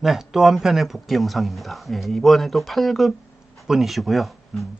네, 또 한편의 복귀 영상입니다. 예, 이번에도 8급 분이시고요. 음,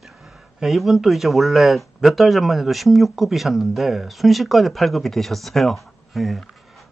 예, 이분 또 이제 원래 몇 달 전만 해도 16급이셨는데 순식간에 8급이 되셨어요. 예,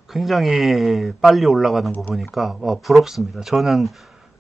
굉장히 빨리 올라가는 거 보니까 와, 부럽습니다. 저는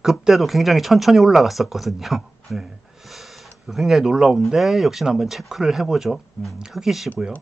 급 때도 굉장히 천천히 올라갔었거든요. 예, 굉장히 놀라운데 역시나 한번 체크를 해보죠. 음, 흑이시고요.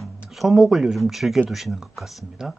음, 소목을 요즘 즐겨 두시는 것 같습니다.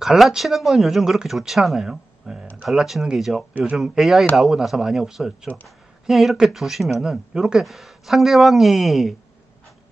갈라치는 건 요즘 그렇게 좋지 않아요. 예, 갈라치는 게 이제 요즘 AI 나오고 나서 많이 없어졌죠. 그냥 이렇게 두시면은 이렇게 상대방이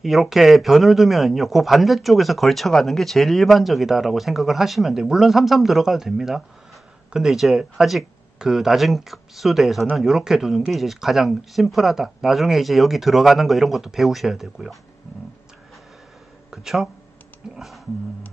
이렇게 변을 두면요, 그 반대쪽에서 걸쳐가는 게 제일 일반적이다라고 생각을 하시면 돼요. 물론 33 들어가도 됩니다. 근데 이제 아직 그 낮은 급수대에서는 이렇게 두는 게 이제 가장 심플하다. 나중에 이제 여기 들어가는 거 이런 것도 배우셔야 되고요. 음, 그쵸? 음.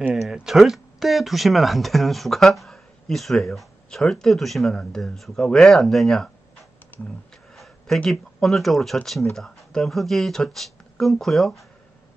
예, 절대 두시면 안 되는 수가 이 수예요. 절대 두시면 안 되는 수가 왜 안 되냐? 음, 백이 어느 쪽으로 젖힙니다. 그다음 흙이 젖히 끊고요.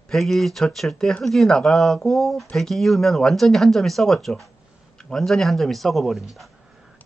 백이 젖힐 때 흙이 나가고 백이 이으면 완전히 한 점이 썩었죠. 완전히 한 점이 썩어버립니다.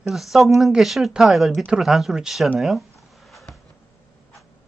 그래서 썩는 게 싫다 해가지고 밑으로 단수를 치잖아요.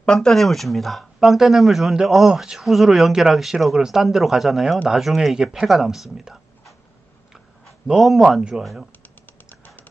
빵따냄을 줍니다. 빵따냄을 주는데 어 후수로 연결하기 싫어 그래서 딴 데로 가잖아요. 나중에 이게 폐가 남습니다. 너무 안 좋아요.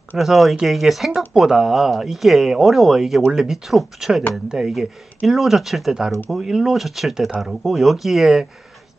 그래서 이게 이게 생각보다 이게 어려워요. 이게 원래 밑으로 붙여야 되는데 이게 일로 젖힐 때 다르고 일로 젖힐 때 다르고 여기에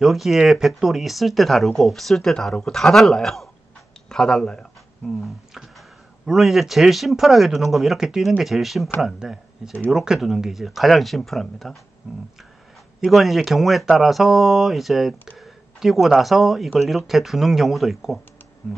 여기에 백돌이 있을 때 다르고 없을 때 다르고 다 달라요. 다 달라요. 음. 물론 이제 제일 심플하게 두는 거면 이렇게 뛰는 게 제일 심플한데 이제 이렇게 두는 게 이제 가장 심플합니다. 음. 이건 이제 경우에 따라서 이제 뛰고 나서 이걸 이렇게 두는 경우도 있고, 음.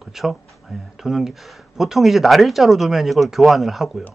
그렇죠? 예, 두는 게 보통 이제 날일자로 두면 이걸 교환을 하고요.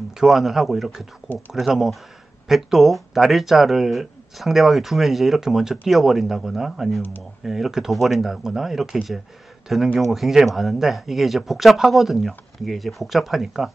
음, 교환을 하고 이렇게 두고 그래서 뭐 백도 날일자를 상대방이 두면 이제 이렇게 먼저 뛰어버린다거나 아니면 뭐 예, 이렇게 둬버린다거나 이렇게 이제 되는 경우가 굉장히 많은데 이게 이제 복잡하거든요. 이게 이제 복잡하니까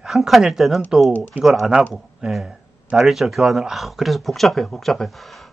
한 칸일 때는 또 이걸 안 하고 예, 날일자 교환을 아 그래서 복잡해요. 복잡해요.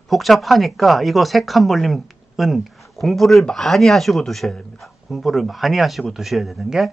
복잡하니까 이거 세칸 벌림은 공부를 많이 하시고 두셔야 됩니다. 공부를 많이 하시고 두셔야 되는 게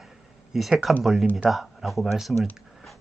이 세 칸 벌림이다 라고 말씀을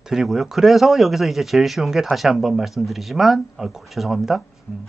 드리고요. 그래서 여기서 이제 제일 쉬운 게 다시 한번 말씀드리지만 아이고 죄송합니다. 음,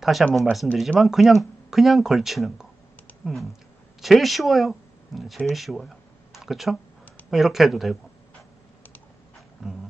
다시 한번 말씀드리지만 그냥 그냥 걸치는 거. 음, 제일 쉬워요. 음, 제일 쉬워요. 그렇죠? 이렇게 해도 되고. 음.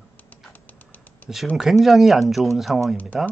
지금 굉장히 안 좋은 상황입니다.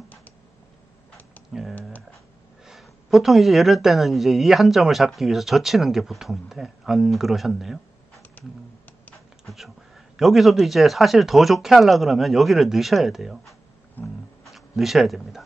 예. 보통 이제 이럴 때는 이제 이 한 점을 잡기 위해서 젖히는 게 보통인데 안 그러셨네요. 음, 그렇죠. 여기서도 이제 사실 더 좋게 하려 그러면 여기를 넣으셔야 돼요. 음, 넣으셔야 됩니다.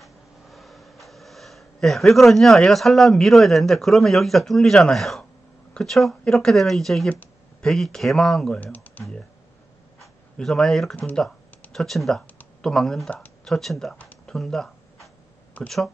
예, 왜 그러냐? 얘가 살라면 밀어야 되는데 그러면 여기가 뚫리잖아요. 그쵸? 이렇게 되면 이제 이게 백이 개망한 거예요. 이제. 여기서 만약 이렇게 둔다. 젖힌다. 또 막는다. 젖힌다. 둔다. 그쵸?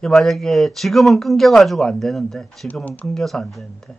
만약에 지금은 끊겨가지고 안 되는데 지금은 끊겨서 안 되는데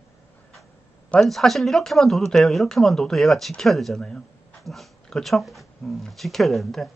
사실 이렇게만 둬도 돼요. 이렇게만 둬도 얘가 지켜야 되잖아요. 그렇죠? 음, 지켜야 되는데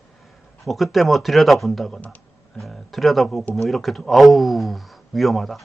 뭐 그때 뭐 들여다 본다거나 예, 들여다 보고 뭐 이렇게 도 아우 위험하다.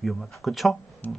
위험하다. 그렇죠? 음.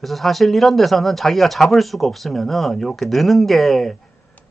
그래서 사실 이런 데서는 자기가 잡을 수가 없으면은 이렇게 느는 게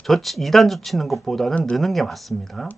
저치, 2단 젖히는 것보다는 느는 게 맞습니다.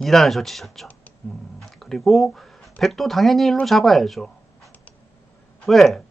2단을 음. 젖히셨죠. 음, 그리고 백도 당연히 일로 잡아야죠. 왜?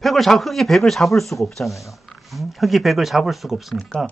백을 잡, 흙이 백을 잡을 수가 없잖아요. 음? 흙이 백을 잡을 수가 없으니까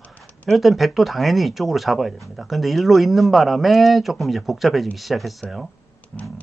이럴 땐 백도 당연히 이쪽으로 잡아야 됩니다. 근데 일로 있는 바람에 조금 이제 복잡해지기 시작했어요. 음,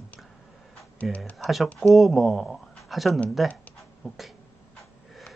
예, 하셨고 뭐 하셨는데 오케이.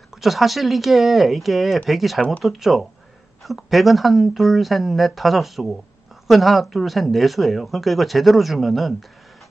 그렇죠. 사실 이게 이게 백이 잘못 뒀죠. 흙 백은 한, 둘, 셋, 넷, 다섯 수고 흙은 하나, 둘, 셋, 네 수예요. 그러니까 이거 제대로 주면은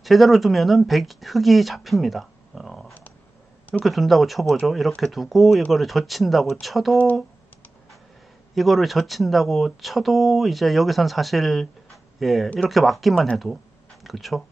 제대로 두면은 백, 흙이 잡힙니다. 어, 이렇게 둔다고 쳐보죠. 이렇게 두고 이거를 젖힌다고 쳐도 이거를 젖힌다고 쳐도 이제 여기선 사실 예, 이렇게 맞기만 해도 그렇죠.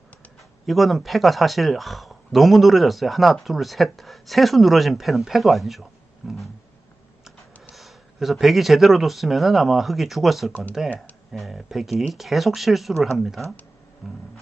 이거는 패가 사실 아, 너무 늘어졌어요. 하나, 둘, 셋, 세수 늘어진 패는 패도 아니죠. 음. 그래서 백이 제대로 뒀으면 아마 흙이 죽었을 건데 예, 백이 계속 실수를 합니다. 음.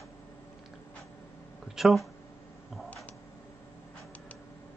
그렇죠?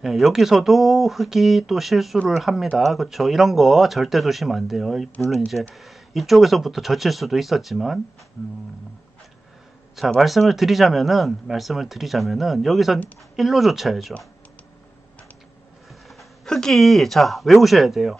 예, 여기서도 흙이 또 실수를 합니다. 그렇죠? 이런 거 절대 두시면 안 돼요. 물론 이제 이쪽에서부터 젖힐 수도 있었지만 음, 자 말씀을 드리자면은 말씀을 드리자면은 여기선 1로 쫓아야죠. 흙이 자 외우셔야 돼요.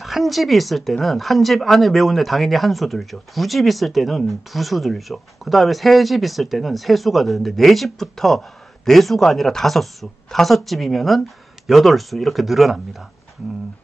한 집이 있을 때는 한 집 안에 메우는데 당연히 한 수 들죠. 두 집 있을 때는 두 수 들죠. 그 다음에 세 집 있을 때는 세 수가 되는데 네 집부터 네 수가 아니라 다섯 수. 다섯 집이면은 여덟 수 이렇게 늘어납니다. 음.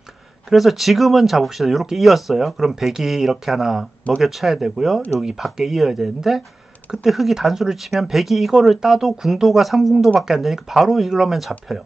그래서 지금은 잡읍시다. 이렇게 이었어요. 그럼 백이 이렇게 하나 먹여쳐야 되고요. 여기 밖에 이어야 되는데 그때 흙이 단수를 치면 백이 이거를 따도 궁도가 3궁도밖에 안 되니까 바로 이러면 잡혀요.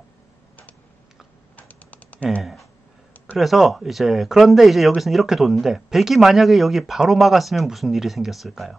예. 그래서 이제 그런데 이제 여기서는 이렇게 도는데 백이 만약에 여기 바로 막았으면 무슨 일이 생겼을까요?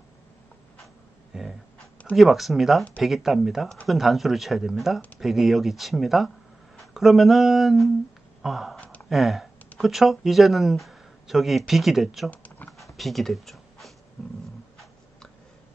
예. 흙이 막습니다. 백이 땁니다. 흙은 단수를 쳐야 됩니다. 백이 여기 칩니다. 그러면은 아, 예. 그쵸? 이제는 저기 빅이 됐죠. 빅이 됐죠. 음,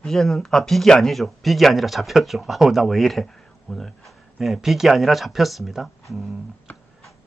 이제는 아 빅이 아니죠. 빅이 아니라 잡혔죠. 아우 나 왜 이래 오늘. 예, 빅이 아니라 잡혔습니다. 음,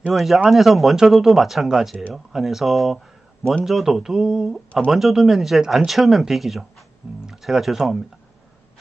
이건 이제 안에서 먼저 둬도 마찬가지예요. 안에서 먼저 둬도 아 먼저 두면 이제 안 채우면 빅이죠. 음, 제가 죄송합니다.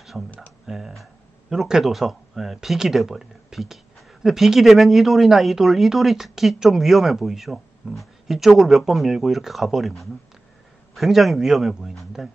죄송합니다. 예, 이렇게 둬서 예, 빅이 돼버려요. 빅이. 근데 빅이 되면 이 돌이나 이 돌, 이 돌이 특히 좀 위험해 보이죠. 음, 이쪽으로 몇 번 밀고 이렇게 가버리면 굉장히 위험해 보이는데 음.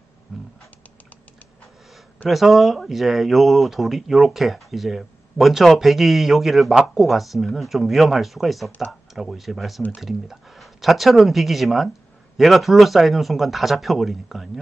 그래서 이제 요 돌이 요렇게 이제 먼저 백이 여기를 막고 갔으면 좀 위험할 수가 있었다라고 이제 말씀을 드립니다. 자체로는 빅이지만 얘가 둘러싸이는 순간 다 잡혀버리니까요.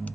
음.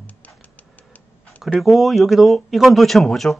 그리고 여기도 이건 도대체 뭐죠?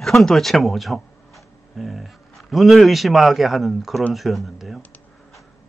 이건 도대체 뭐죠? 예, 눈을 의심하게 하는 그런 수였는데요.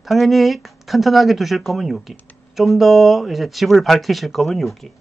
당연히 튼튼하게 두실 거면 여기. 좀 더 이제 집을 밝히실 거면 여기.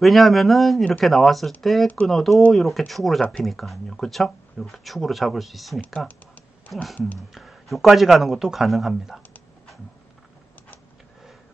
왜냐하면은 이렇게 나왔을 때 끊어도 이렇게 축으로 잡히니까요. 그쵸? 이렇게 축으로 잡을 수 있으니까. 여기까지 가는 것도 가능합니다.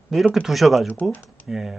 근데 이렇게 두셔가지고, 예.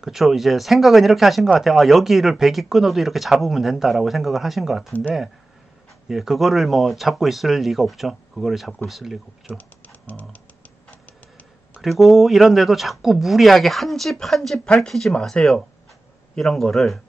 그쵸. 이제 생각은 이렇게 하신 것 같아요. 아, 여기를 백이 끊어도 이렇게 잡으면 된다라고 생각을 하신 것 같은데, 예, 그거를 뭐 잡고 있을 리가 없죠. 그거를 잡고 있을 리가 없죠. 어. 그리고 이런데도 자꾸 무리하게 한 집 한 집 밝히지 마세요. 이런 거를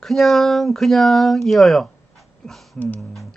그냥 그냥 이어요. 음,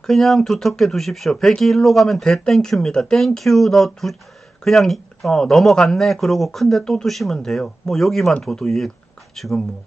그냥 두텁게 두십시오. 101로 가면 대 thank you입니다. Thank you 너 두, 그냥 어, 넘어갔네. 그러고 큰데 또 두시면 돼요. 뭐 여기만 둬도 얘 지금 뭐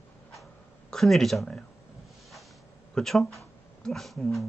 큰일이잖아요. 그쵸? 음,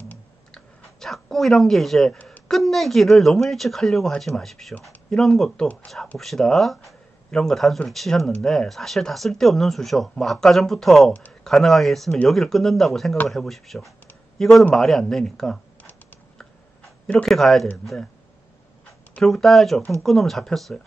자꾸 이런 게 이제 끝내기를 너무 일찍 하려고 하지 마십시오. 이런 것도 자 봅시다. 이런 거 단수를 치셨는데 사실 다 쓸데없는 수죠. 뭐 아까 전부터 가능하게 했으면 여기를 끊는다고 생각을 해보십시오. 이거는 말이 안 되니까 이렇게 가야 되는데 결국 따야죠. 그럼 끊으면 잡혔어요.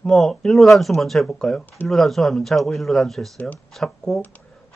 뭐 1로 단수 먼저 해볼까요? 1로 단수 먼저 하고 1로 단수 했어요. 잡고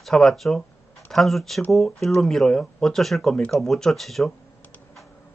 잡았죠. 단수 치고 1로 밀어요. 어쩌실 겁니까? 못 젖히죠.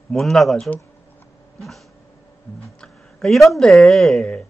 못 나가죠. 그러니까 이런데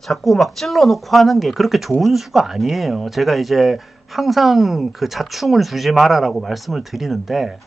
자꾸 막 찔러놓고 하는 게 그렇게 좋은 수가 아니에요. 제가 이제 항상 그 자충을 주지 마라라고 말씀을 드리는데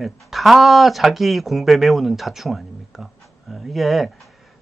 예, 다 자기 공배 메우는 자충 아닙니까? 예, 이게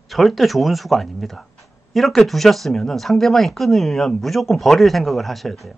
절대 좋은 수가 아닙니다. 이렇게 두셨으면 상대방이 끊으면 무조건 버릴 생각을 하셔야 돼요.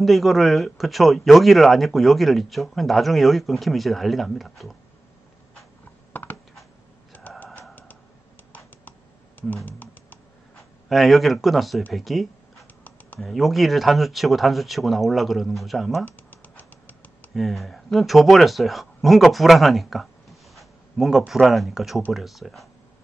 음. 근데 이거를 그쵸 여기를 안 입고 여기를 입죠. 나중에 여기 끊기면 이제 난리 납니다 또. 자, 음. 네, 여기를 끊었어요 백이. 네, 여기를 단수치고 단수치고 나올라 그러는 거죠 아마. 예, 줘버렸어요. 뭔가 불안하니까. 뭔가 불안하니까 줘버렸어요.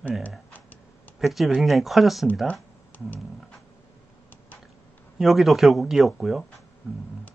예. 백집이 굉장히 커졌습니다. 음. 여기도 결국 이었고요. 음.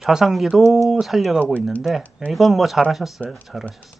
좌상기도 살려가고 있는데 이건 뭐 잘하셨어요. 잘하셨어요.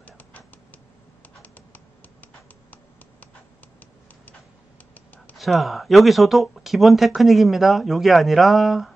자 여기서도 기본 테크닉입니다. 요게 아니라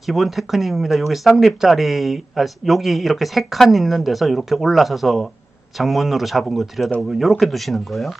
기본 테크닉입니다. 여기 쌍립자리 아, 여기 이렇게 세 칸 있는 데서 이렇게 올라서서 장문으로 잡은 거 들여다보면 이렇게 두시는 거예요.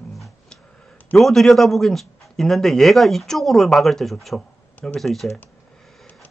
음. 요 들여다보긴 있는데 얘가 이쪽으로 막을 때 좋죠. 여기서 이제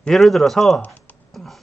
예를 들어서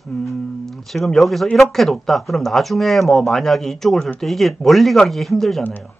음, 지금 여기서 이렇게 뒀다. 그럼 나중에 뭐 만약에 이쪽을 둘 때 이게 멀리 가기 힘들잖아요.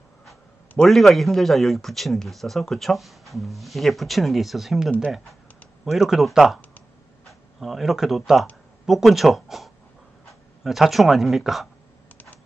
멀리 가기 힘들잖아요. 여기 붙이는 게 있어서 그쵸? 음, 이게 붙이는 게 있어서 힘든데 뭐 이렇게 뒀다. 어, 이렇게 뒀다. 못 끊죠. 자충 아닙니까?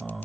어,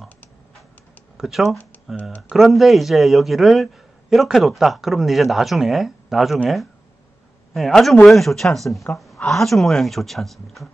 그쵸? 에, 예. 그런데 이제 여기를 이렇게 뒀다. 그러면 이제 나중에 나중에 예, 아주 모양이 좋지 않습니까? 아주 모양이 좋지 않습니까?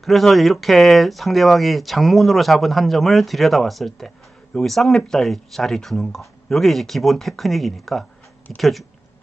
그래서 이렇게 상대방이 장문으로 잡은 한 점을 들여다봤을 때 여기 쌍립 자리 두는 거 이게 이제 기본 테크닉이니까 익혀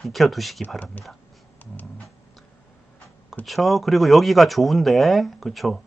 익혀 두시기 바랍니다. 음. 그쵸? 그리고 여기가 좋은데 그쵸?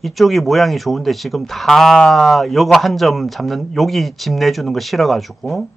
이쪽이 모양이 좋은데 지금 다 이거 한 점 잡는 여기 집 내주는 거 싫어가지고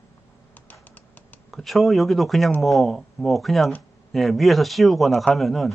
그쵸? 여기도 그냥 뭐뭐 뭐 그냥 예, 위에서 씌우거나 가면은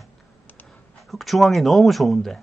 흙 중앙이 너무 좋은데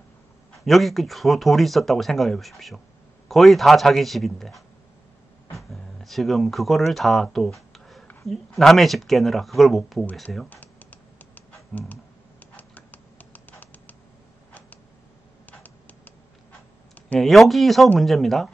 여기 그 돌이 있었다고 생각해 보십시오. 거의 다 자기 집인데 예, 지금 그거를 다 또 남의 집 깨느라 그걸 못 보고 계세요. 음. 예, 여기서 문제입니다.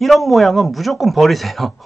이런 모양은 무조건 버리세요.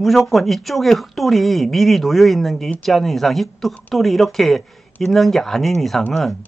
무조건 이쪽에 흙돌이 미리 놓여 있는 게 있지 않은 이상 흙돌이 이렇게 있는 게 아닌 이상은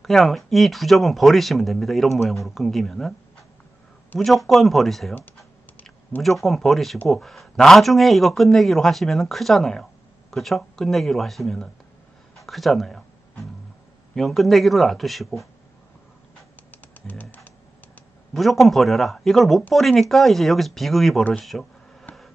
그냥 이 두 점은 버리시면 됩니다. 이런 모양으로 끊기면은 무조건 버리세요. 무조건 버리시고 나중에 이거 끝내기로 하시면은 크잖아요. 그렇죠? 끝내기로 하시면은 크잖아요. 음, 이건 끝내기로 놔두시고 예. 무조건 버려라. 이걸 못 버리니까 이제 여기서 비극이 벌어지죠.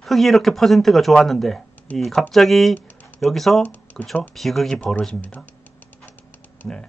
흙이 이렇게 퍼센트가 좋았는데 이 갑자기 여기서 그쵸 비극이 벌어집니다. 네.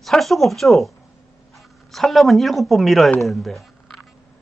살 수가 없죠. 살려면 일곱 번 밀어야 되는데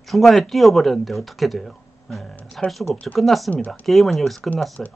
중간에 뛰어버렸는데 어떻게 돼요? 네. 살 수가 없죠. 끝났습니다. 게임은 여기서 끝났어요.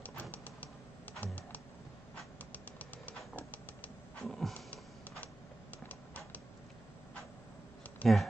예. 네.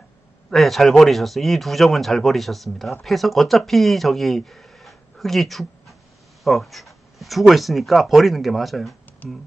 네, 잘 버리셨어요. 이 두 점은 잘 버리셨습니다. 패석 어차피 저기 흙이 죽, 어, 죽, 죽어 있으니까 버리는 게 맞아요. 음.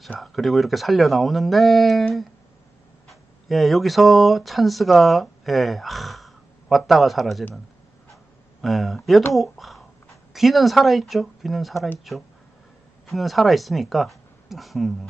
자, 그리고 이렇게 살려 나오는데, 예, 여기서 찬스가, 예, 하, 왔다가 사라지는. 예, 얘도 귀는 살아있죠. 귀는 살아있죠. 귀는 살아있으니까, 음,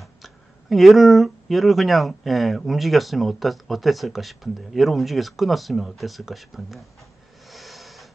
얘를, 얘를 그냥, 예, 움직였으면 어땠, 어땠을까 싶은데, 얘를 움직여서 끊었으면 어땠을까 싶은데,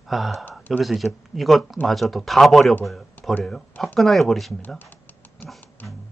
아, 여기서 이제 이것마저도 다 버려버려요. 버려요. 화끈하게 버리십니다. 음.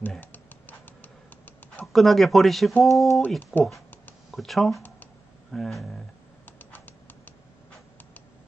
네. 화끈하게 버리시고 있고, 그쵸? 네.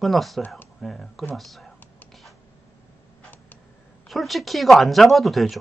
끊었어요. 네, 끊었어요. 솔직히 이거 안 잡아도 되죠.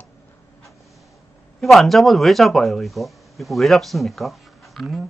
이거 안 잡아도 왜 잡아요, 이거? 이거 왜 잡습니까? 음?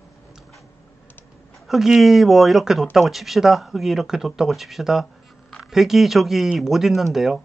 흙이 뭐 이렇게 뒀다고 칩시다. 흙이 이렇게 뒀다고 칩시다. 백이 저기 못 있는데요.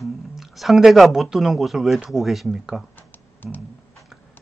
음, 상대가 못 두는 곳을 왜 두고 계십니까? 음,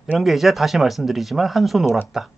이런 게 이제 다시 말씀드리지만 한 손 놀았다.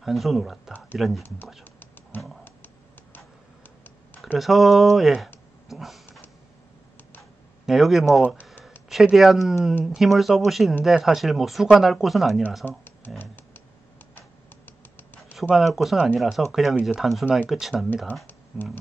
한 손 놀았다. 이런 얘기인 거죠. 어. 그래서 예. 네, 여기 뭐 최대한 힘을 써보시는데 사실 뭐 수가 날 곳은 아니라서 예. 수간할 곳은 아니라서 그냥 이제 단순하게 끝이 납니다. 음.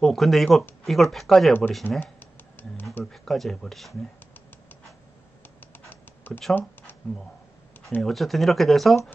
오 근데 이거 이걸 팩까지 해버리시네. 네, 이걸 팩까지 해버리시네. 그쵸? 뭐 예, 어쨌든 이렇게 돼서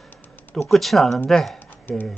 또 끝이 나는데 예.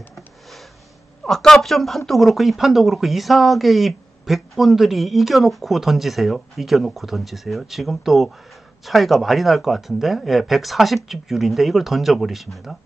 아까 전 판도 그렇고 이 판도 그렇고 이상하게 이 100분들이 이겨놓고 던지세요. 이겨놓고 던지세요. 지금 또 차이가 많이 날 것 같은데 예, 140집 율인데 이걸 던져버리십니다.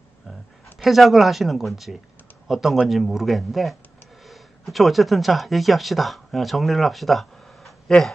패작을 하시는 건지 어떤 건지 모르겠는데 그쵸 어쨌든 자 얘기합시다. 예, 정리를 합시다. 예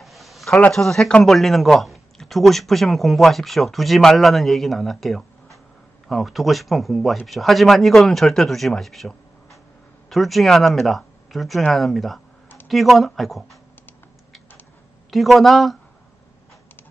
갈라쳐서 세칸 벌리는 거 두고 싶으시면 공부하십시오. 두지 말라는 얘기는 안 할게요. 어, 두고 싶으면 공부하십시오. 하지만 이거는 절대 두지 마십시오. 둘 중에 하나입니다. 둘 중에 하나입니다. 뛰거나 아이고. 뛰거나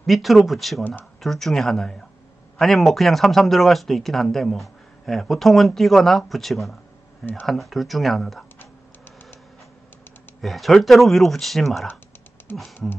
밑으로 붙이거나 둘 중에 하나예요. 아니면 뭐 그냥 삼삼 들어갈 수도 있긴 한데 뭐 예, 보통은 띄거나 붙이거나 예, 하나, 둘 중에 하나다. 예, 절대로 위로 붙이지 마라. 음,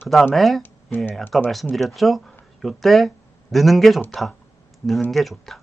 그 다음에 예, 아까 말씀드렸죠. 요때 느는 게 좋다. 느는 게 좋다.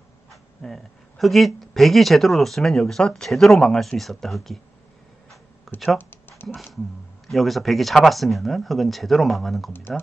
예, 흙이 백이 제대로 줬으면 여기서 제대로 망할 수 있었다. 흙이. 그렇죠? 음, 여기서 백이 잡았으면은 흙은 제대로 망하는 겁니다.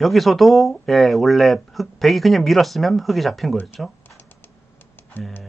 여기서도 예, 원래 흙, 백이 그냥 밀었으면 흙이 잡힌 거였죠. 예,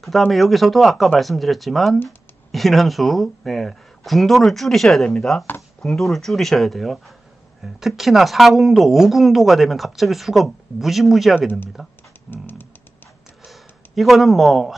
그 다음에 여기서도 아까 말씀드렸지만 이런 수 예, 궁도를 줄이셔야 됩니다. 궁도를 줄이셔야 돼요. 예, 특히나 4궁도, 5궁도가 되면 갑자기 수가 무지무지하게 듭니다. 음, 이거는 뭐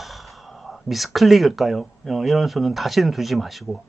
미스클릭일까요? 어, 이런 수는 다시는 두지 마시고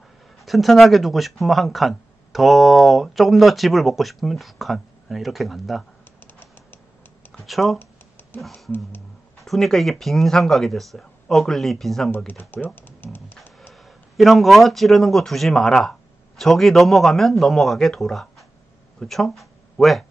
튼튼하게 두고 싶으면 한 칸, 더 조금 더 집을 먹고 싶으면 두 칸. 네, 이렇게 간다. 그쵸? 음, 두니까 이게 빈 삼각이 됐어요. 어글리 빈 삼각이 됐고요. 음, 이런 거 찌르는 거 두지 마라. 저기 넘어가면 넘어가게 돌아. 그쵸? 왜?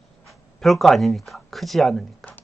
별거 아니니까. 크지 않으니까.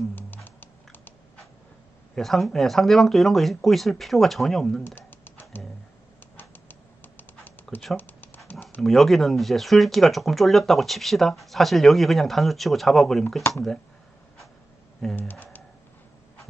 음, 예, 상, 예, 상대방도 이런 거 입고 있을 필요가 전혀 없는데. 예. 그쵸? 뭐 여기는 이제 수일기가 조금 쫄렸다고 칩시다. 사실 여기 그냥 단수 치고 잡아버리면 끝인데. 예.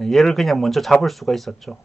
얘를 그냥 먼저 잡을 수가 있었죠.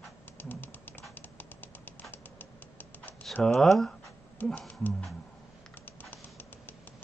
자, 음.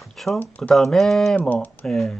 그쵸? 그 다음에 뭐, 예.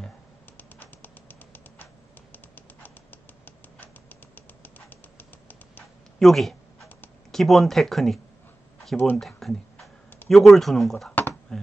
여기 기본 테크닉, 기본 테크닉. 요걸 두는 거다. 예.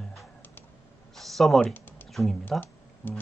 서머리 중입니다. 음.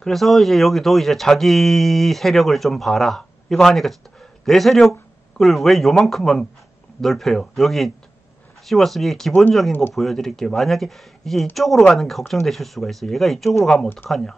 그래서 이제 여기도 이제 자기 세력을 좀 봐라. 이거 하니까 내 세력을 왜 요만큼만 넓혀요. 여기 씌웠으니 기본적인 거 보여드릴게요. 만약에 이게 이쪽으로 가는 게 걱정되실 수가 있어요. 얘가 이쪽으로 가면 어떡하냐.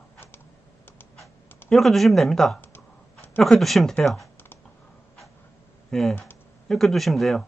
이렇게 두시면 됩니다. 이렇게 두시면 돼요. 예. 이렇게 두시면 돼요.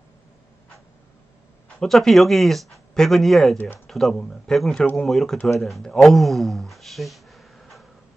어차피 여기 100은 이어야 돼요. 두다 보면. 100은 결국 뭐 이렇게 둬야 되는데. 어우, 씨.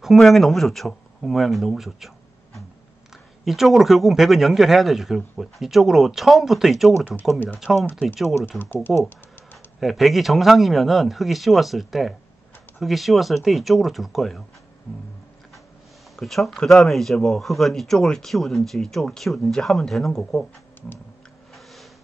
흙 모양이 너무 좋죠. 흙 모양이 너무 좋죠. 음. 이쪽으로 결국 100은 연결해야 되죠. 결국은. 이쪽으로, 처음부터 이쪽으로 둘 겁니다. 처음부터 이쪽으로 둘 거고, 100이 정상이면은 흙이 씌웠을 때, 흙이 씌웠을 때 이쪽으로 둘 거예요. 음. 그쵸? 그 다음에 이제 뭐 흙은 이쪽을 키우든지 이쪽을 키우든지 하면 되는 거고, 음.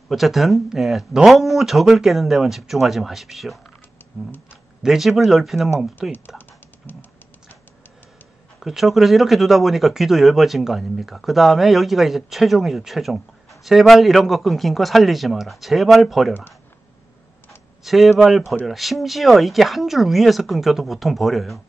어쨌든 예, 너무 적을 깨는 데만 집중하지 마십시오. 음, 내 집을 넓히는 방법도 있다. 음. 그렇죠? 그래서 이렇게 두다 보니까 귀도 얇아진 거 아닙니까? 그 다음에 여기가 이제 최종이죠, 최종. 제발 이런 거 끊긴 거 살리지 마라. 제발 버려라. 제발 버려라. 심지어 이게 한 줄 위에서 끊겨도 보통 버려요.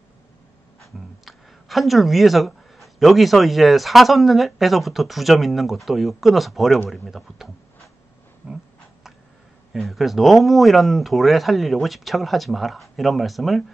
음, 한줄 위에서 여기서 이제 사선에서부터 두 점 있는 것도 이거 끊어서 버려버립니다, 보통. 예, 그래서 너무 이런 돌에 살리려고 집착을 하지 마라. 이런 말씀을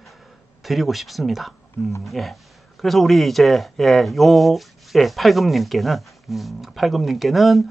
드리고 싶습니다. 음, 예. 그래서 우리 이제, 예, 요, 예, 팔금님께는, 음, 팔금님께는,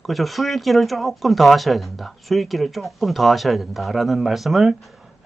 그죠. 수일기를 조금 더 하셔야 된다. 수일기를 조금 더 하셔야 된다라는 말씀을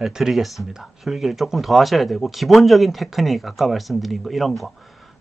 예, 드리겠습니다. 수일기를 조금 더 하셔야 되고, 기본적인 테크닉, 아까 말씀드린 거, 이런 거,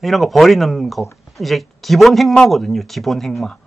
이런 거 버리는 거, 이제 기본 행마거든요. 기본 행마.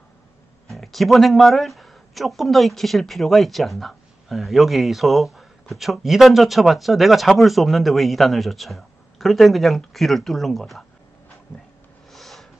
예, 기본 행마를 조금 더 익히실 필요가 있지 않나. 예, 여기서 그렇죠? 2단 젖혀봤자 내가 잡을 수 없는데 왜 2단을 젖혀요? 그럴 땐 그냥 귀를 뚫는 거다. 네.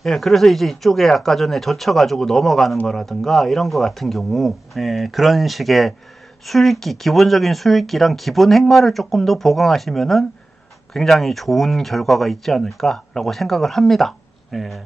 예, 그래서 이제 이쪽에 아까 전에 젖혀가지고 넘어가는 거라든가 이런 거 같은 경우 예, 그런 식의 수익기, 기본적인 수익기랑 기본 행마를 조금 더 보강하시면은 굉장히 좋은 결과가 있지 않을까라고 생각을 합니다. 예.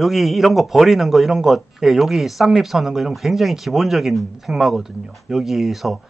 여기 이런 거 버리는 거 이런 거 예, 여기 쌍립 서는 거 이런 거 굉장히 기본적인 생마거든요. 여기서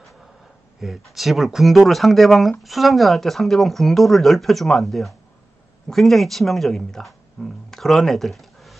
예, 집을 궁도를 상대방 수상전 할 때 상대방 궁도를 넓혀주면 안 돼요. 굉장히 치명적입니다. 음, 그런 애들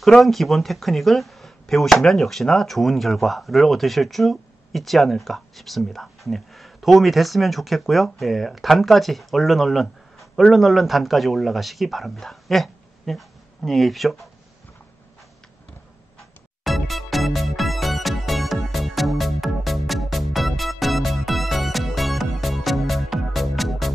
그런 기본 테크닉을 배우시면 역시나 좋은 결과를 얻으실 수 있지 않을까 싶습니다. 네. 도움이 됐으면 좋겠고요. 예, 단까지 얼른 얼른 얼른 얼른 단까지 올라가시기 바랍니다. 예, 예 안녕히 계십시오.